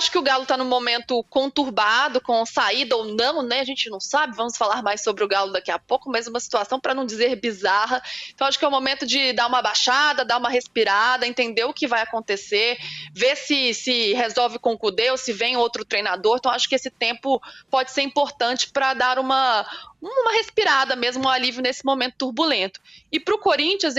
acho que o Galo está num momento conturbado, com saída ou não, né? A gente não sabe, vamos falar mais sobre o Galo daqui a pouco, mas uma situação, para não dizer bizarra. Então, acho que é o momento de dar uma baixada, dar uma respirada, entender o que vai acontecer, ver se se resolve com o Cudê ou se vem outro treinador. Então, acho que esse tempo pode ser importante para dar uma, uma respirada mesmo, um alívio nesse momento turbulento. E para o Corinthians,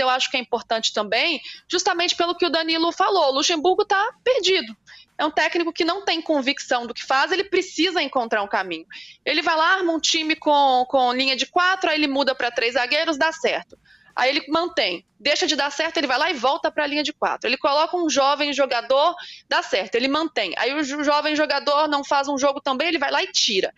eu acho que é importante também, justamente pelo que o Danilo falou, o Luxemburgo está perdido. É um técnico que não tem convicção do que faz, ele precisa encontrar um caminho. Ele vai lá, arma um time com, com linha de quatro, aí ele muda para três zagueiros, dá certo. Aí ele mantém deixa de dar certo, ele vai lá e volta para a linha de quatro. Ele coloca um jovem jogador, dá certo, ele mantém. Aí o jovem jogador não faz um jogo também, ele vai lá e tira.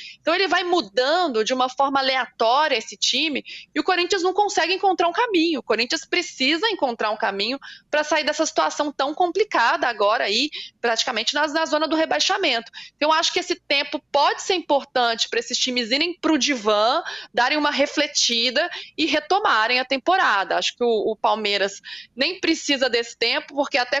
Então ele vai mudando de uma forma aleatória esse time e o Corinthians não consegue encontrar um caminho. O Corinthians precisa encontrar um caminho para sair dessa situação tão complicada agora aí, praticamente na, na zona do rebaixamento. Então eu acho que esse tempo pode ser importante para esses times irem para o divã, darem uma refletida e retomarem a temporada. Acho que o, o Palmeiras nem precisa desse tempo, porque até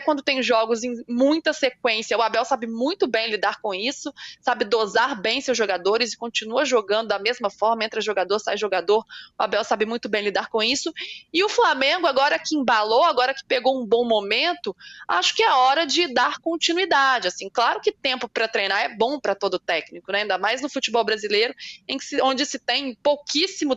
quando tem jogos em muita sequência, o Abel sabe muito bem lidar com isso, sabe dosar bem seus jogadores e continua jogando da mesma forma, entra jogador, sai jogador. O Abel sabe muito bem lidar com isso. E o Flamengo, agora que embalou, agora que pegou um bom momento, acho que é hora de dar continuidade. Assim, claro que tempo para treinar é bom para todo técnico, né? ainda mais no futebol brasileiro, que, onde se tem pouquíssimo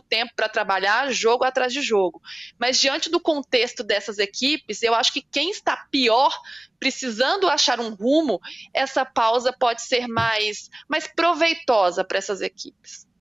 tempo para trabalhar jogo atrás de jogo. Mas diante do contexto contexto dessas equipes, eu acho que quem está pior, precisando achar um rumo, essa pausa pode ser mais, mais proveitosa para essas equipes.